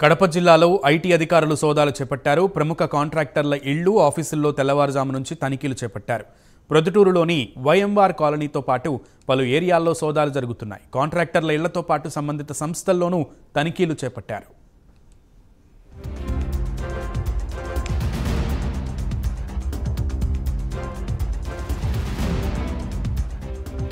కడప జిల్లాలో ఐటీ అధికారులు సోదాలు చేపట్టారు. ప్రముఖ కాంట్రాక్టర్ల ఇళ్ళు ఆఫీసుల్లో తెల్లవారుజాము నుంచి తనిఖీలు చేపట్టారు. ప్రొద్దుటూరులోని వైఎంఆర్ కాలనీతో పాటు పలు ఏరియాల్లో సోదాలు జరుగుతున్నాయి. కాంట్రాక్టర్ల ఇళ్ళతో పాటు సంబంధిత సంస్థల్లోనూ తనిఖీలు చేపట్టారు.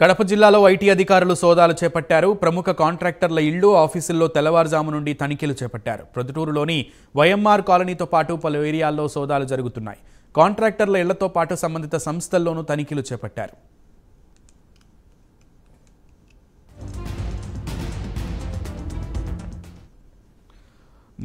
కడప జిల్లాలో ఐటీ అధికారులు సోదాలు చేపట్టారు. ప్రముఖ కాంట్రాక్టర్ల ఇళ్ళు ఆఫీసుల్లో తెల్లవారుజాము నుండి తనిఖీలు చేపట్టారు. ప్రొద్దుటూరులోని వైఎంఆర్ కాలనీతో పాటు పలు ఏరియాల్లో సోదాలు జరుగుతున్నాయి. కాంట్రాక్టర్ల ఇళ్ళతో పాటు సంబంధిత సంస్థల్లోనూ తనిఖీలు చేపట్టారు.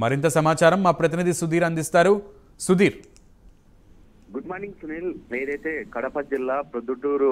మరింత సమాచారం మా ప్రతినిధి సుధీర్ అందిస్తారు. Sudhir good morning Sunil. ఏదైతే కడప జిల్లా ప్రొద్దుటూరు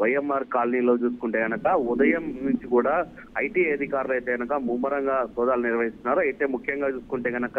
వైఎంఆర్ కాలనీలో చూసుకుంటే కనుక ఉదయం నుంచి కూడా ఐటీ అధికారులు అయితే గనక ముమ్మరంగా సోదాలు నిర్వహిస్తున్నారు. అయితే ముఖ్యంగా చూసుకుంటే కనుక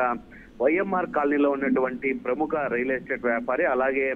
వైఎంఆర్ కాలనీలో ఉన్నటువంటి ప్రముఖ రియల్ ఎస్టేట్ వ్యాపారి అలాగే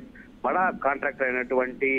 బడా కాంట్రాక్టర్ అయినటువంటి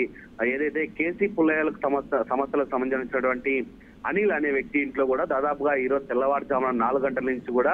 ఏదైతే కేసీ పుల్లయ్యలకు సమస్య సంస్థలకు సంబంధించినటువంటి అనిల్ అనే వ్యక్తి ఇంట్లో కూడా దాదాపుగా ఈరోజు తెల్లవారుజామున నాలుగు గంటల నుంచి కూడా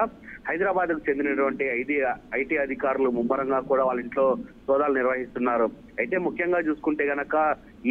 హైదరాబాద్కు చెందినటువంటి ఐటీ ఐటీ అధికారులు ముమ్మరంగా కూడా వాళ్ళ ఇంట్లో సోదాలు నిర్వహిస్తున్నారు. అయితే ముఖ్యంగా చూసుకుంటే గనక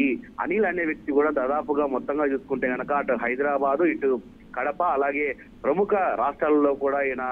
ఈ అనిల్ అనే వ్యక్తి కూడా దాదాపుగా మొత్తంగా చూసుకుంటే గనక అటు హైదరాబాదు ఇటు కడప అలాగే ప్రముఖ రాష్ట్రాలలో కూడా ఈయన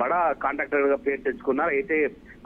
బడా కాంట్రాక్టర్గా పేరు తెచ్చుకున్నారు. అయితే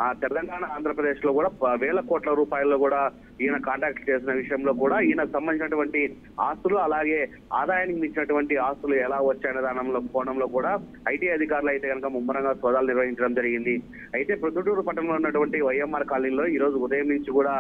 ఆ తెలంగాణ ఆంధ్రప్రదేశ్లో కూడా వేల కోట్ల రూపాయల్లో కూడా ఈయన కాంటాక్ట్ చేసిన విషయంలో కూడా ఈయనకు సంబంధించినటువంటి ఆస్తులు అలాగే ఆదాయానికి మించినటువంటి ఆస్తులు ఎలా వచ్చాయనే దానంలో కోణంలో కూడా ఐటీ అధికారులు అయితే కనుక ముమ్మరంగా సోదాలు నిర్వహించడం జరిగింది. అయితే ప్రొద్దుటూరు పట్టణంలో ఉన్నటువంటి వైఎంఆర్ కాలనీలో ఈ రోజు ఉదయం నుంచి కూడా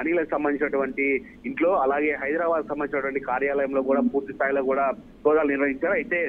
అనిలకు సంబంధించినటువంటి ఇంట్లో అలాగే హైదరాబాద్ సంబంధించినటువంటి కార్యాలయంలో కూడా పూర్తి స్థాయిలో కూడా సోదాలు నిర్వహించారు. అయితే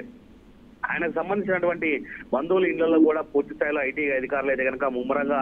ఆయనకు సంబంధించినటువంటి బంధువుల ఇళ్ళలో కూడా పూర్తి స్థాయిలో ఐటీ అధికారులు అయితే కనుక ముమ్మరంగా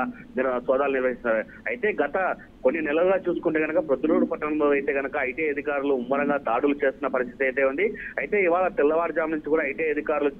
సోదాలు నిర్వహిస్తున్నారు అయితే గత కొన్ని నెలలుగా చూసుకుంటే కనుక ప్రొద్దుటూరు పట్టణంలో అయితే కనుక ఐటీ అధికారులు ముమ్మరంగా దాడులు చేస్తున్న పరిస్థితి అయితే ఉంది. అయితే ఇవాళ తెల్లవారుజాము నుంచి కూడా ఐటీ అధికారులు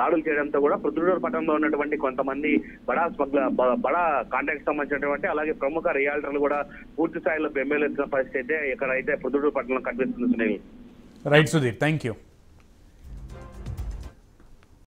దాడులు చేయడంతో కూడా ప్రొద్దుటూరు పట్టణంలో ఉన్నటువంటి కొంతమంది బడా స్మగ్ల బడా కాంటాక్ట్ సంబంధించినటువంటి అలాగే ప్రముఖ రియాల్టర్లు కూడా పూర్తి స్థాయిలో బెంబేలెత్తిన పరిస్థితి అయితే ఇక్కడ అయితే ప్రొద్దుటూరు పట్టణంలో కనిపిస్తుంది Sunil. Right Sudhir thank you